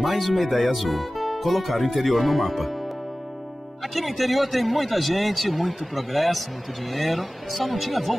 Mais uma ideia azul. Colocar o interior no mapa. Aqui no interior tem muita gente, muito progresso, muito dinheiro. Só não tinha voo.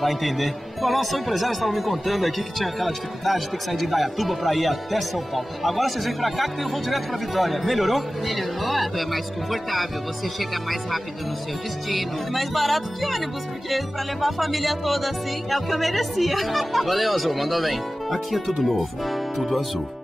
Vai entender. Bom, nosso empresário estava me contando aqui que tinha aquela dificuldade de ter que sair de Indaiatuba para ir até São Paulo. Agora vocês vêm para cá que tem um voo direto para Vitória. Melhorou? Melhorou? É mais confortável, você chega mais rápido no seu destino. É mais barato que ônibus, porque para levar a família toda assim é o que eu merecia. Valeu, Azul, mandou bem. Aqui é tudo novo, tudo azul.